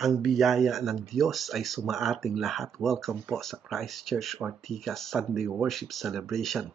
Ang biyaya ng Diyos ay sumaating lahat. Welcome po sa Christchurch Ortigas Sunday Worship Celebration.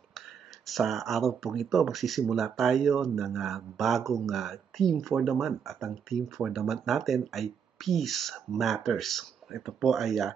Sa araw pong ito, magsisimula tayo ng uh, bagong uh, theme for the month. At ang theme for the month natin ay Peace Matters. Ito po ay uh,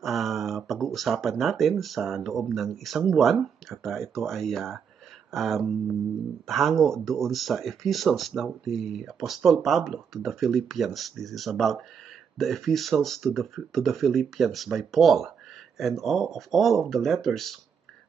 uh, pag-uusapan natin sa loob ng isang buwan. At uh, ito ay uh, um, hango doon sa epistles ng ni Apostol Pablo to the Philippians. This is about the epistles to the to the Philippians by Paul, and all of all of the letters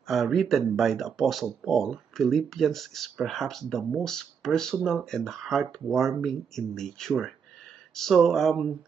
uh, written by the Apostle Paul, Philippians is perhaps the most personal and heartwarming in nature. So, um,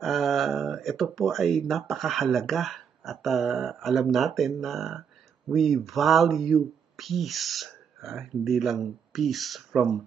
uh, ito po ay napakahalaga at uh, alam natin na we value peace. Uh, hindi lang peace from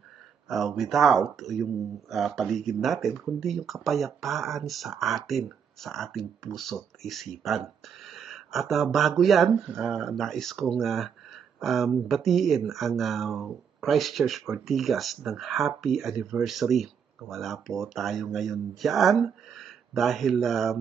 uh, without yung uh, paligid natin, kundi yung kapayapaan sa atin, sa ating puso at isipan. At uh, bago yan, uh, nais kong uh, um, batiin ang uh, Christchurch Ortigas ng happy anniversary. Wala po tayo ngayon diyan dahil um,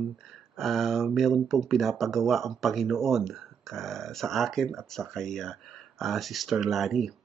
uh, meron pong pinapagawa ang Panginoon ka, sa akin at sa kay uh, uh, Sister Lani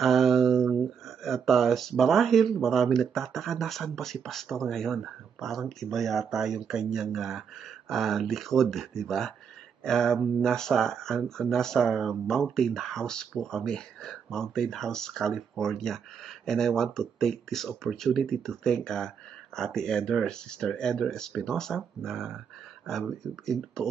ang uh, at uh, marahil marami nagtataka nasaan ba si pastor ngayon? Parang iba yata yung kanyang uh, uh, likod di ba? Um, nasa uh, nasa Mountain House po kami Mountain House California. And I want to take this opportunity to thank uh, Ate Eder Sister Eder Espinosa na um, in,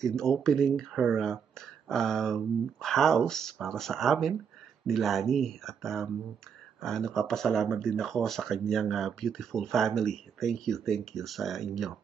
in opening her uh, um, house para sa amin ni Lani at um, uh, nagpapasalamat din ako sa kanyang uh, beautiful family. Thank you, thank you sa inyo.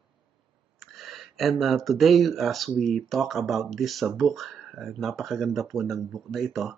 And uh, today, as we talk about this uh, book, uh, napakaganda po ng book na ito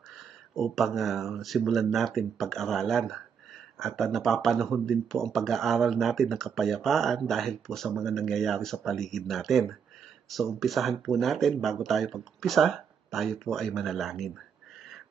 upang uh, simulan natin pag-aralan. At uh, napapanahon din po ang pag-aaral natin ng kapayapaan dahil po sa mga nangyayari sa paligid natin. So, umpisahan po natin, bago tayo pag-umpisa, tayo po ay manalangin.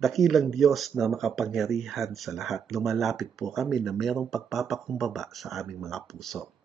Dakilang Diyos na makapangyarihan sa lahat, lumalapit po kami na mayroong pagpapakumbaba sa aming mga puso.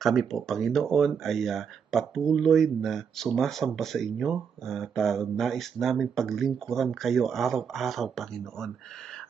Kami po, Panginoon, ay uh, patuloy na sumasamba sa inyo at uh, nais naming paglingkuran kayo araw-araw, Panginoon.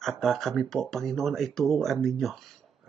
At uh, kami po, Panginoon, ay turuan ninyo.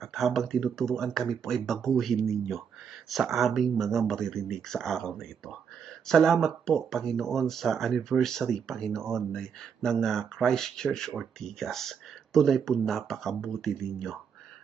At habang tinuturuan kami po ay baguhin ninyo sa aming mga maririnig sa araw na ito. Salamat po, Panginoon, sa anniversary, Panginoon, ng uh, Christchurch Ortigas. Tunay po napakabuti ninyo.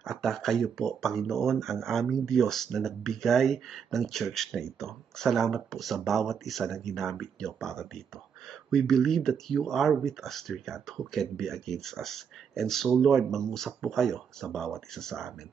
At uh, kayo po, Panginoon, ang aming Diyos na nagbigay ng church na ito. Salamat po sa bawat isa na ginamit nyo para dito. We believe that you are with us, dear God, who can be against us. And so, Lord, mangusap po kayo sa bawat isa sa amin.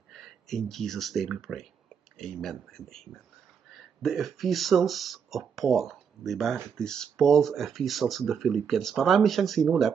In Jesus' name we pray. Amen and amen the epistles of Paul. Di ba? It is Paul's epistles to the Philippians. Marami siyang sinulat.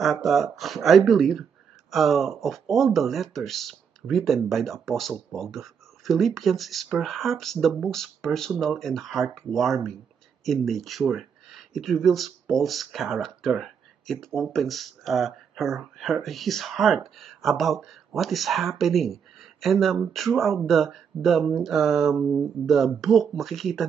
At uh, I believe, uh, of all the letters written by the Apostle Paul, the Philippians is perhaps the most personal and heartwarming in nature. It reveals Paul's character. It opens uh, her, her, his heart about what is happening And um, throughout the the um, the book makikita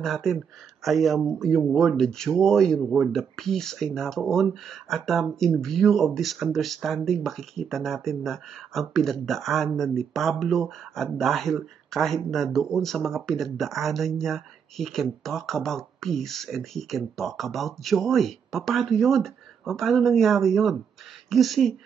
natin ay um, yung word the joy, yung word the peace ay naroon at um, in view of this understanding makikita natin na ang pinagdaanan ni Pablo at dahil kahit na doon sa mga pinagdaanan niya he can talk about peace and he can talk about joy. Paano 'yon? Paano nangyari 'yon? You see,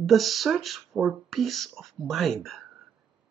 the search for peace of mind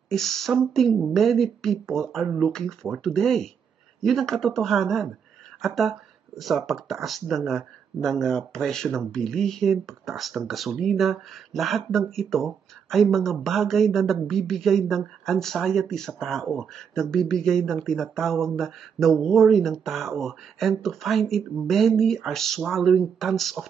is something many people are looking for today. Yun ang katotohanan. At uh, sa pagtaas ng uh, ng uh, presyo ng bilihin, pagtaas ng gasolina, lahat ng ito ay mga bagay na nagbibigay ng anxiety sa tao, nagbibigay ng tinatawag na, na worry ng tao. And to find it, many are swallowing tons of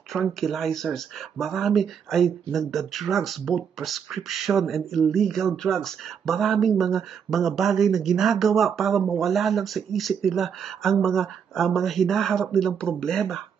tranquilizers. Marami ay nagda-drugs, both prescription and illegal drugs. Maraming mga mga bagay na ginagawa para mawala lang sa isip nila ang mga uh, mga hinaharap nilang problema.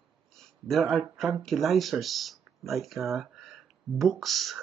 There are tranquilizers like uh, books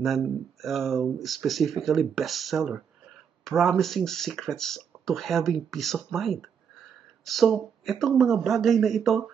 na uh, specifically bestseller promising secrets to having peace of mind. So, itong mga bagay na ito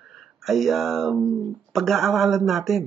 ay um, pag-aaralan natin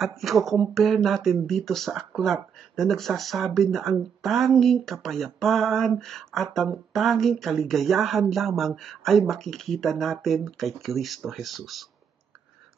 at i-compare natin dito sa aklat na nagsasabi na ang tanging kapayapaan at ang tanging kaligayahan lamang ay makikita natin kay Kristo Jesus.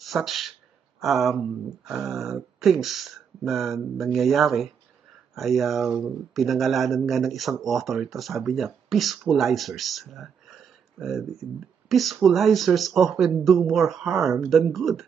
Such um, uh, things na nangyayari ay uh, pinangalanan nga ng isang author ito, sabi niya, peacefulizers. Uh, peacefulizers often do more harm than good.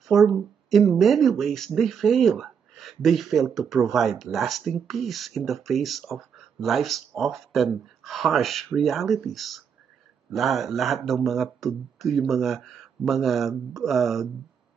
For in many ways, they fail. They fail to provide lasting peace in the face of life's often harsh realities. La, lahat ng mga yung mga mga uh,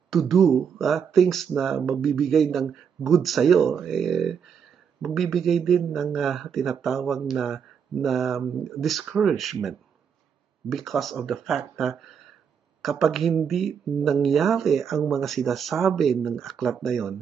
to do uh, things na magbibigay ng good sa iyo eh magbibigay din ng uh, tinatawag na na discouragement because of the fact na kapag hindi nangyari ang mga sinasabi ng aklat na yon,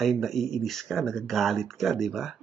ay naiinis ka, nagagalit ka, di ba?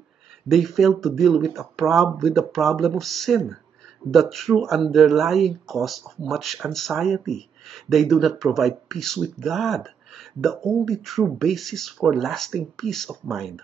They fail to deal with a prob with the problem of sin, the true underlying cause of much anxiety. They do not provide peace with God, the only true basis for lasting peace of mind.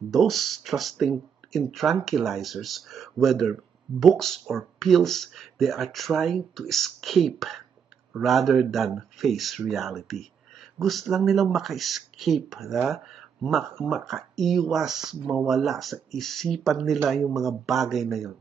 Those trusting in tranquilizers, whether books or pills, they are trying to escape rather than face reality. Gusto lang nilang maka-escape, na? Mak- makaiwas, mawala sa isipan nila yung mga bagay na yon.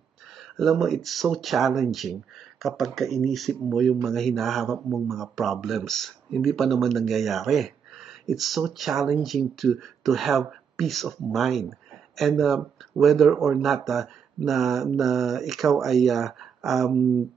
Alam mo, it's so challenging kapag kainisip mo yung mga hinaharap mong mga problems. Hindi pa naman nangyayari. It's so challenging to to have peace of mind. And uh, whether or not uh, na na ikaw ay uh, um,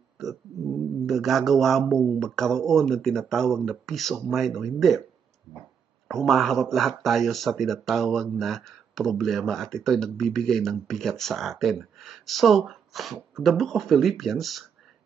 nagagawa mong magkaroon ng tinatawag na peace of mind o hindi. Humaharap lahat tayo sa tinatawag na problema at ito ay nagbibigay ng bigat sa atin. So, the book of Philippians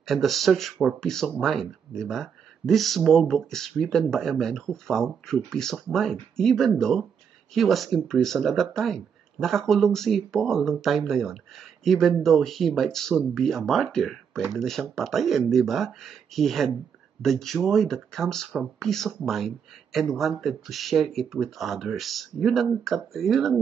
and the search for peace of mind, di ba? This small book is written by a man who found true peace of mind, even though he was imprisoned at that time. Nakakulong si Paul nung time na yon. Even though he might soon be a martyr, pwede na siyang patayin, di ba? He had the joy that comes from peace of mind and wanted to share it with others. Yun ang, yun ang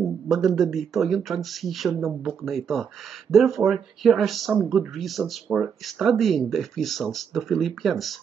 maganda dito, yung transition ng book na ito. Therefore, here are some good reasons for studying the epistles, the Philippians.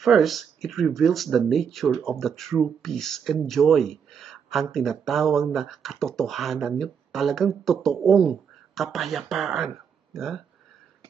First, it reveals the nature of the true peace and joy ang tinatawag na katotohanan, yung talagang totoong kapayapaan. Ha?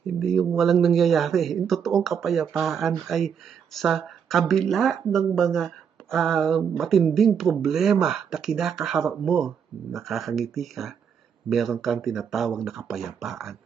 Hindi yung walang nangyayari. Yung totoong kapayapaan ay sa kabila ng mga uh, matinding problema na kinakaharap mo, nakakangiti ka, meron kang tinatawag na kapayapaan.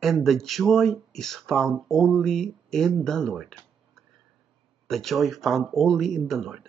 And the joy is found only in the Lord. The joy found only in the Lord.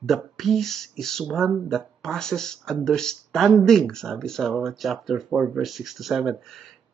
The peace is one that passes understanding, sabi sa chapter 4, verse 6 to 7,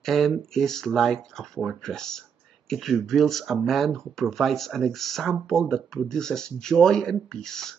and is like a fortress. It reveals a man who provides an example that produces joy and peace.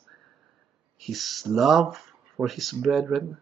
His love for his brethren,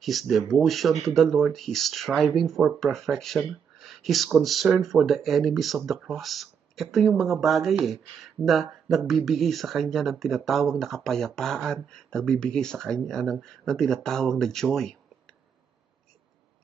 his devotion to the Lord, his striving for perfection, his concern for the enemies of the cross, ito yung mga bagay eh, na nagbibigay sa kanya ng tinatawag na kapayapaan, nagbibigay sa kanya ng, ng tinatawag na joy.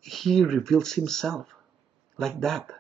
He reveals himself like that.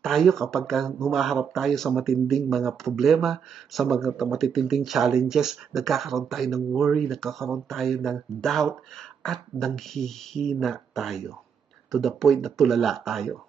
Tayo kapag humaharap tayo sa matinding mga problema, sa mga matitinding challenges, nagkakaroon tayo ng worry, nagkakaroon tayo ng doubt, at nanghihina tayo. To the point na tulala tayo.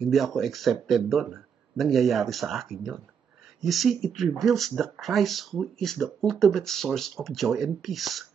Hindi ako accepted doon nangyayari sa akin yon. You see, it reveals the Christ who is the ultimate source of joy and peace.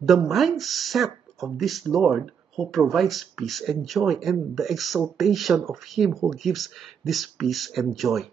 The mindset of this Lord who provides peace and joy and the exaltation of Him who gives this peace and joy.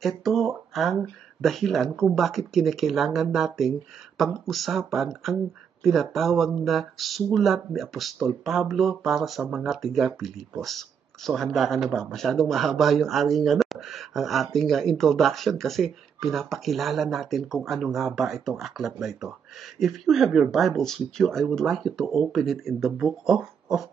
Ito ang dahilan kung bakit kinakailangan nating pag-usapan ang tinatawag na sulat ni Apostol Pablo para sa mga tiga-Pilipos. So handa ka na ba? Masyadong mahaba yung ating ano, ang ating uh, introduction kasi pinapakilala natin kung ano nga ba itong aklat na ito. If you have your Bibles with you, I would like you to open it in the book of of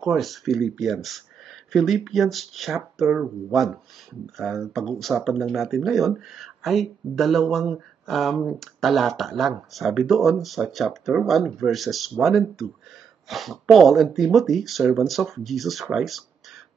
course Philippians. Philippians chapter 1. Uh, pag-uusapan lang natin ngayon ay dalawang um, talata lang. Sabi doon sa chapter 1 verses 1 and 2. Paul and Timothy, servants of Jesus Christ,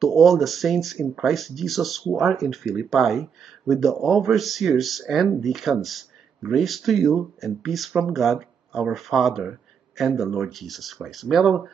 to all the saints in Christ Jesus who are in Philippi, with the overseers and deacons, grace to you and peace from God, our Father, and the Lord Jesus Christ. Merong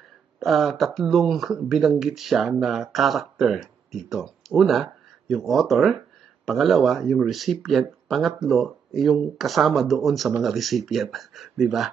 uh, tatlong binanggit siya na character dito. Una, yung author. Pangalawa, yung recipient. Pangatlo, yung kasama doon sa mga recipient. di ba?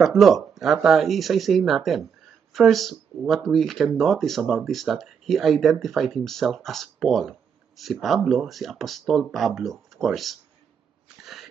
Tatlo. At uh, isa-isayin natin. First, what we can notice about this that he identified himself as Paul. Si Pablo, si Apostol Pablo, of course.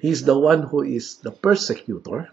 He's the one who is the persecutor,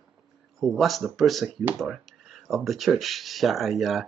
who was the persecutor, of the church. Siya ay uh,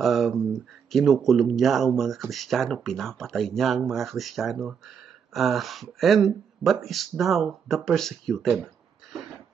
um, kinukulong niya ang mga Kristiyano, pinapatay niya ang mga Kristiyano. Uh, and but is now the persecuted.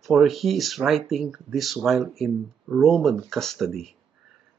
For he is writing this while in Roman custody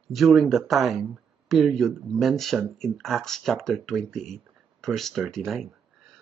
during the time period mentioned in Acts chapter 28 verse 39.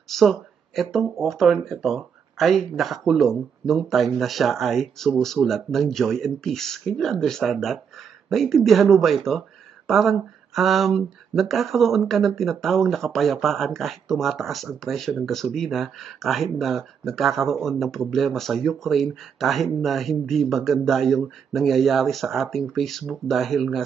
So, etong author ito ay nakakulong nung time na siya ay sumusulat ng joy and peace. Can you understand that? Naintindihan mo ba ito? Parang um, nagkakaroon ka ng tinatawag na kapayapaan kahit tumataas ang presyo ng gasolina, kahit na nagkakaroon ng problema sa Ukraine, kahit na hindi maganda yung nangyayari sa ating Facebook dahil nga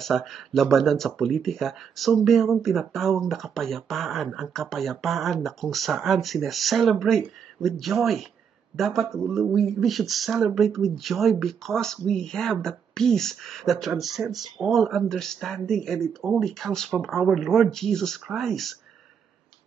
sa labanan sa politika. So merong tinatawag na kapayapaan, ang kapayapaan na kung saan sineselebrate with joy dapat we, we should celebrate with joy because we have that peace that transcends all understanding and it only comes from our Lord Jesus Christ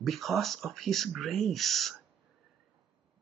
because of His grace.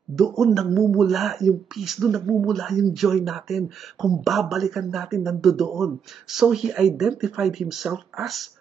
Doon nagmumula yung peace, doon nagmumula yung joy natin kung babalikan natin nandoon. So he identified himself as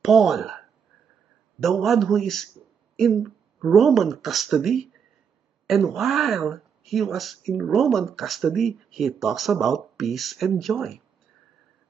Paul, the one who is in Roman custody And while he was in Roman custody, he talks about peace and joy.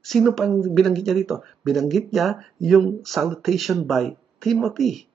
Sino pang binanggit niya dito? Binanggit niya yung salutation by Timothy.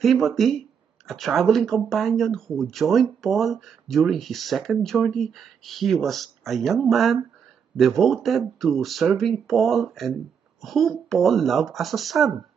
Timothy, a traveling companion who joined Paul during his second journey, he was a young man devoted to serving Paul and whom Paul loved as a son.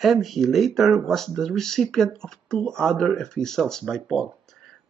And he later was the recipient of two other epistles by Paul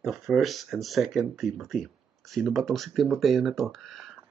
the first and second Timothy. Sino ba tong si Timoteo na to?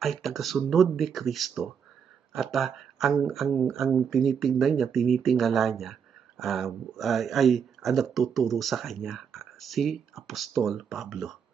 Ay tagasunod ni Kristo at uh, ang ang ang tinitingnan niya, tinitingala niya uh, ay, ay ang nagtuturo sa kanya si Apostol Pablo.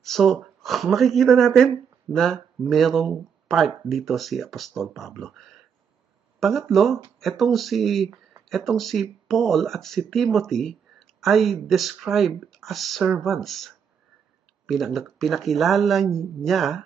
So, makikita natin na merong part dito si Apostol Pablo. Pangatlo, etong si etong si Paul at si Timothy ay described as servants. Pinakilala niya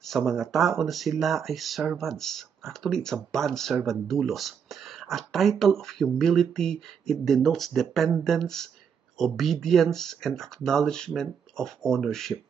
sa mga tao na sila ay servants. Actually, it's a bond servant, doulos. A title of humility, it denotes dependence, obedience, and acknowledgement of ownership.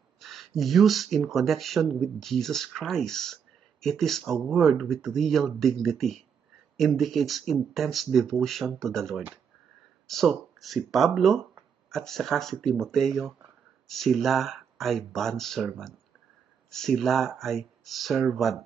Used in connection with Jesus Christ, it is a word with real dignity, indicates intense devotion to the Lord. So, si Pablo at saka si Timoteo, sila ay bond servant. Sila ay servant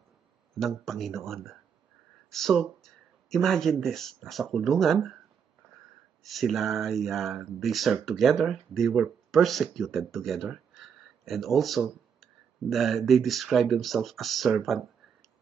ng Panginoon. So, imagine this. Nasa kulungan, sila ay, uh, they served together, they were persecuted together, and also, uh, they describe themselves as servant,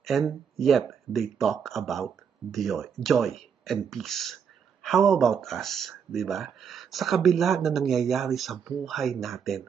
and yet they talk about joy, joy and peace. How about us? Di ba? Sa kabila na nangyayari sa buhay natin,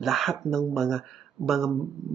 lahat ng mga mga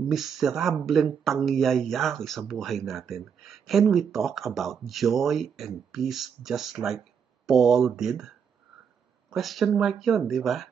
miserableng pangyayari sa buhay natin, can we talk about joy and peace just like Paul did? Question mark yun, di ba?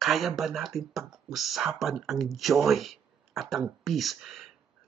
Kaya ba natin pag-usapan ang joy at ang peace?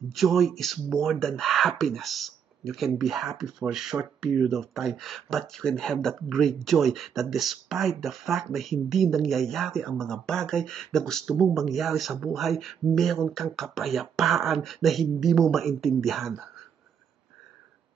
Joy is more than happiness. You can be happy for a short period of time, but you can have that great joy that despite the fact na hindi nangyayari ang mga bagay na gusto mong mangyari sa buhay, meron kang kapayapaan na hindi mo maintindihan.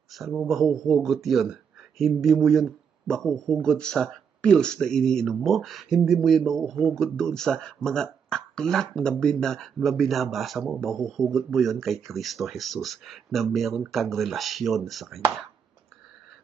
Saan mo mahuhugot yun? Hindi mo yun makuhugot sa pills na iniinom mo. Hindi mo yun mahuhugot doon sa mga aklat na, bina, na binabasa mo. Mahuhugot mo yun kay Kristo Jesus na meron kang relasyon sa Kanya.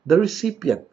The recipient,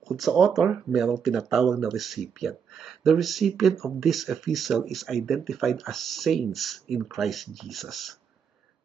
kung sa author, merong tinatawag na recipient. The recipient of this epistle is identified as saints in Christ Jesus.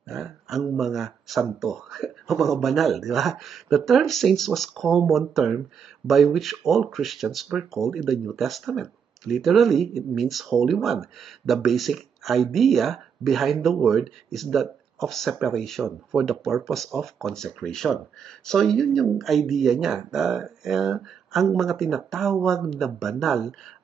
Ha? ang mga santo, ang mga banal, di ba? The term saints was common term by which all Christians were called in the New Testament. Literally, it means holy one. The basic idea behind the word is that of separation for the purpose of consecration. So, yun yung idea niya. Na, uh, ang mga tinatawag na banal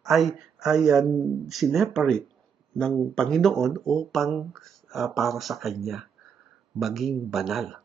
ay, ay um, sineparate ng Panginoon upang uh, para sa Kanya maging banal.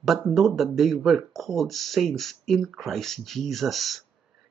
But note that they were called saints in Christ Jesus.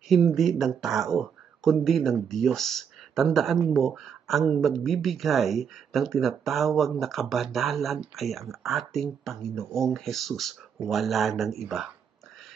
Hindi ng tao, kundi ng Diyos. Tandaan mo, ang magbibigay ng tinatawag na kabanalan ay ang ating Panginoong Jesus. Wala ng iba.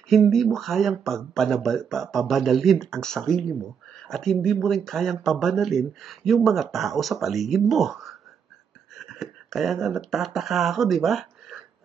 Hindi mo kayang pabanalin ang sarili mo at hindi mo rin kayang pabanalin yung mga tao sa paligid mo. Kaya nga nagtataka ako, di ba?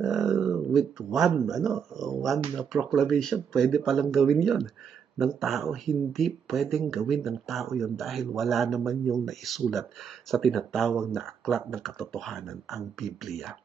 Uh, with one, ano, one proclamation, pwede palang gawin yon ng tao. Hindi pwedeng gawin ng tao yon dahil wala naman yung naisulat sa tinatawag na aklat ng katotohanan, ang Biblia.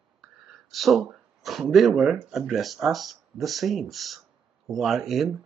So, they were addressed as the saints who are in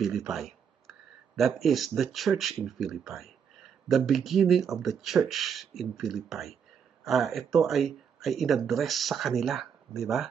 Philippi. That is the church in Philippi. The beginning of the church in Philippi uh, ito ay ay inaddress sa kanila, di ba?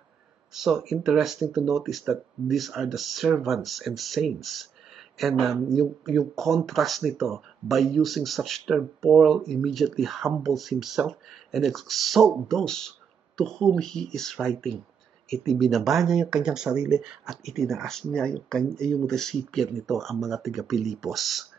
So interesting to notice that these are the servants and saints. And um, yung, yung contrast nito, by using such term, Paul immediately humbles himself and exalt those to whom he is writing. Itibinaba niya yung kanyang sarili at itinaas niya yung, yung recipient nito, ang mga tiga-Pilipos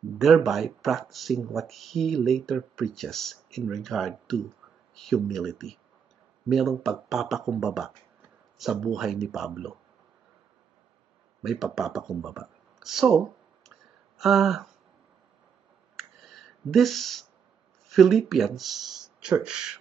thereby practicing what he later preaches in regard to humility. Merong pagpapakumbaba sa buhay ni Pablo. May pagpapakumbaba. So, uh, this Philippians church,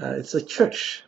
uh, it's a church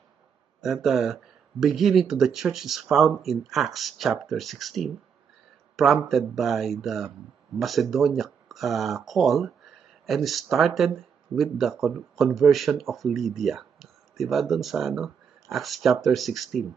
that the uh, beginning to the church is found in Acts chapter 16, prompted by the Macedonia uh, call and started with the con- conversion of Lydia. Diba doon sa ano? Acts chapter 16.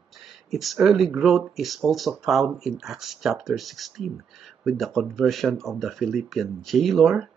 Its early growth is also found in Acts chapter 16 with the conversion of the Philippian jailer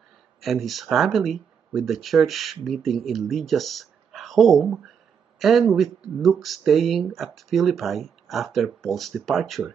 and his family with the church meeting in Lydia's home and with Luke staying at Philippi after Paul's departure.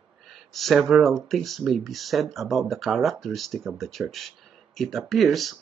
several things may be said about the characteristic of the church. It appears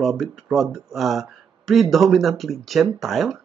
uh, predominantly Gentile.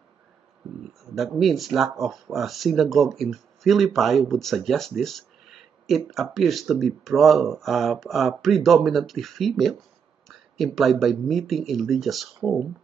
That means lack of uh, synagogue in Philippi would suggest this. It appears to be pro, uh, uh, predominantly female, implied by meeting in Lydia's home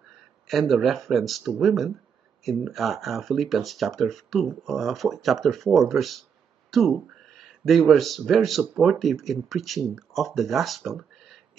and the reference to women in uh, uh, Philippians chapter 2, uh, four, chapter 4, verse 2 They were very supportive in preaching of the gospel.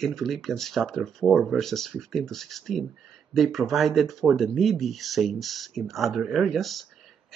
In Philippians chapter 4, verses 15 to 16, they provided for the needy saints in other areas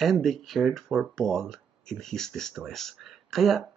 and they cared for Paul in his distress. Kaya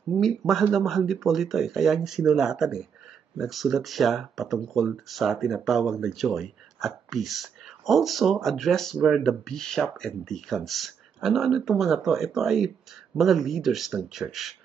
mahal na mahal ni Paul ito eh. Kaya niya sinulatan eh. Nagsulat siya patungkol sa tinatawag na joy at peace. Also, address were the bishop and deacons. Ano-ano itong mga to? Ito ay mga leaders ng church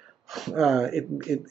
uh, it, it,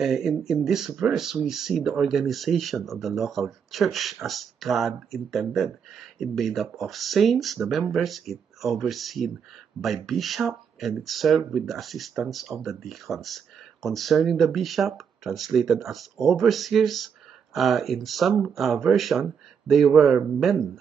uh, in, in this verse, we see the organization of the local church as God intended. It made up of saints, the members, it overseen by bishop, and it served with the assistance of the deacons. Concerning the bishop, translated as overseers, uh, in some uh, version, they were men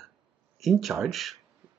in charge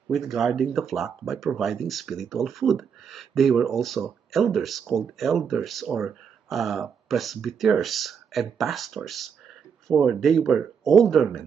with guarding the flock by providing spiritual food. They were also elders called elders or uh, presbyters and pastors for they were older men,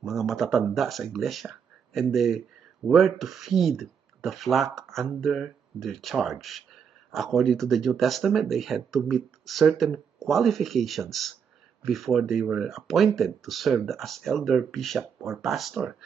mga matatanda sa iglesia, and they were to feed the flock under their charge. according to the New Testament, they had to meet certain qualifications before they were appointed to serve as elder, bishop, or pastor.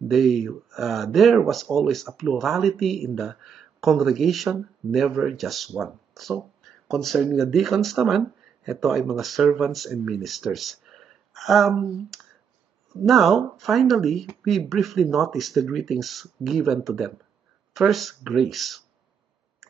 They, uh, there was always a plurality in the congregation, never just one. So, concerning the deacons naman, ito ay mga servants and ministers. Um, now, finally, we briefly notice the greetings given to them. First, grace,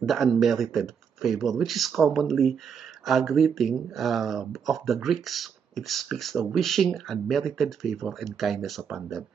the unmerited favor, which is commonly a greeting uh, of the Greeks. It speaks the wishing unmerited favor and kindness upon them.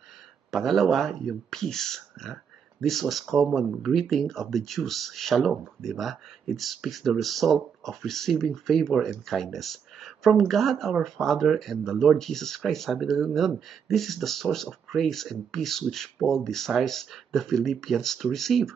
Pangalawa, yung peace. Ha? This was common greeting of the Jews, shalom, di ba? It speaks the result of receiving favor and kindness. From God our Father and the Lord Jesus Christ, sabi na nun, this is the source of grace and peace which Paul desires the Philippians to receive.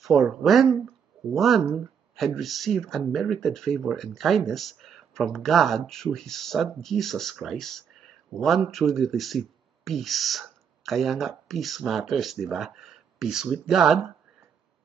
For when one had received unmerited favor and kindness from God through His Son Jesus Christ, one truly received peace. Kaya nga, peace matters, di ba? Peace with God,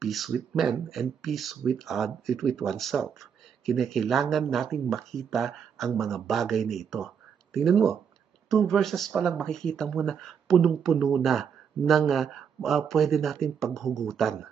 peace with men, and peace with, uh, with oneself. Kinakailangan nating makita ang mga bagay na ito. Tingnan mo, two verses pa lang makikita mo na punong-puno na ng uh, uh, pwede natin paghugutan.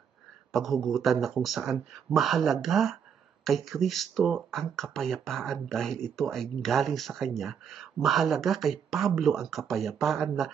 Paghugutan na kung saan mahalaga kay Kristo ang kapayapaan dahil ito ay galing sa Kanya. Mahalaga kay Pablo ang kapayapaan na,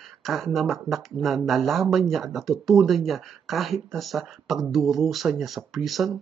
na, na, na nalaman niya at natutunan niya kahit na sa pagdurusa niya sa prison.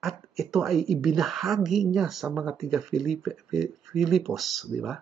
At ito ay ibinahagi niya sa mga tiga Filipos, di ba?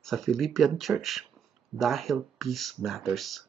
Sa Philippian church. Dahil peace matters.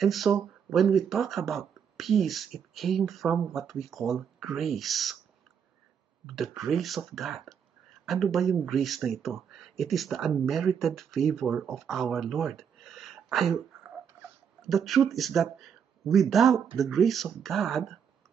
And so, when we talk about peace, it came from what we call grace the grace of God. Ano ba yung grace na ito? It is the unmerited favor of our Lord. I, the truth is that without the grace of God,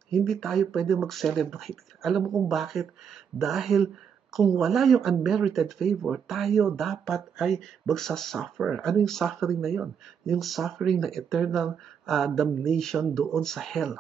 hindi tayo pwede mag-celebrate. Alam mo kung bakit? Dahil kung wala yung unmerited favor, tayo dapat ay magsasuffer. Ano yung suffering na yon? Yung suffering na eternal uh, damnation doon sa hell.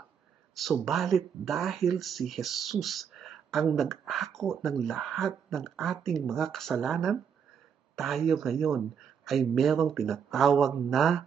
Subalit dahil si Jesus ang nag-ako ng lahat ng ating mga kasalanan, tayo ngayon ay merong tinatawag na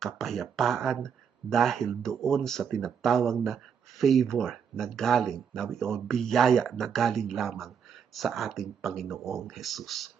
kapayapaan dahil doon sa tinatawag na favor na galing na biyaya na galing lamang sa ating Panginoong Hesus.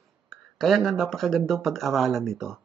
Kaya nga napakagandang pag-aralan nito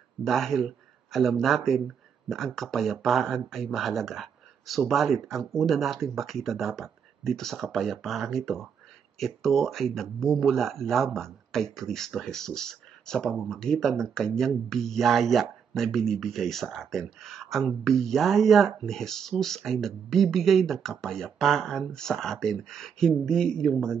dahil alam natin na ang kapayapaan ay mahalaga. Subalit, ang una nating makita dapat dito sa kapayapaang ito, ito ay nagmumula lamang kay Kristo Jesus sa pamamagitan ng kanyang biyaya na binibigay sa atin. Ang biyaya ni Jesus ay nagbibigay ng kapayapaan sa atin. Hindi yung mga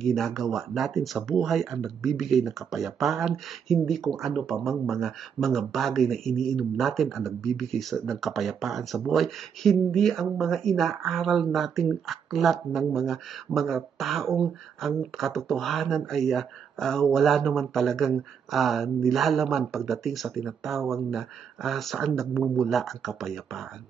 ginagawa natin sa buhay ang nagbibigay ng kapayapaan, hindi kung ano pa mang mga, mga bagay na iniinom natin ang nagbibigay sa, ng kapayapaan sa buhay, hindi ang mga inaaral nating aklat ng mga mga taong ang katotohanan ay uh, uh, wala naman talagang uh, nilalaman pagdating sa tinatawag na uh, saan nagmumula ang kapayapaan.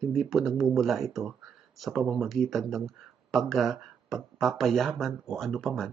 Hindi po nagmumula ito sa pamamagitan ng pag, uh, pagpapayaman o ano paman.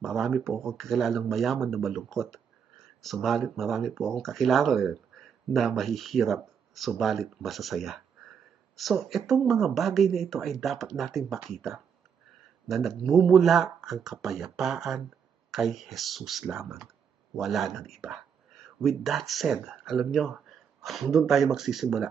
Marami po akong kakilalang mayaman na malungkot. Subalit marami po akong kakilala na mahihirap, subalit masasaya. So, itong mga bagay na ito ay dapat nating makita na nagmumula ang kapayapaan kay Jesus lamang. Wala nang iba. With that said, alam nyo, doon tayo magsisimula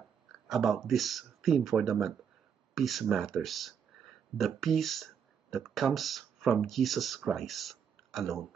about this theme for the month. Peace matters. The peace that comes from Jesus Christ alone.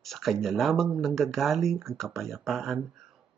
Sa Kanya lamang nanggagaling ang kapayapaan,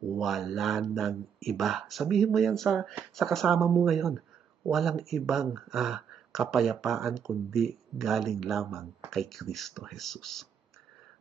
wala nang iba. Sabihin mo yan sa, sa kasama mo ngayon. Walang ibang ah, kapayapaan kundi galing lamang kay Kristo Jesus.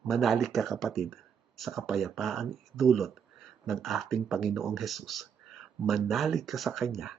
Manalig ka kapatid sa kapayapaang dulot ng ating Panginoong Hesus. Manalig ka sa Kanya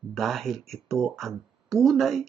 dahil ito ang tunay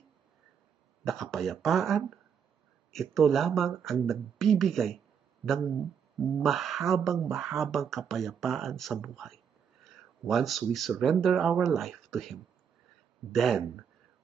na kapayapaan. Ito lamang ang nagbibigay ng mahabang-mahabang kapayapaan sa buhay. Once we surrender our life to Him, then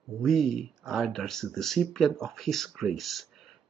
we are the recipient of His grace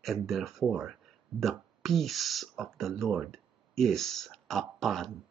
and therefore the peace of the Lord is upon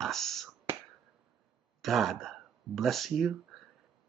us. God bless you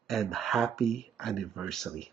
and happy anniversary.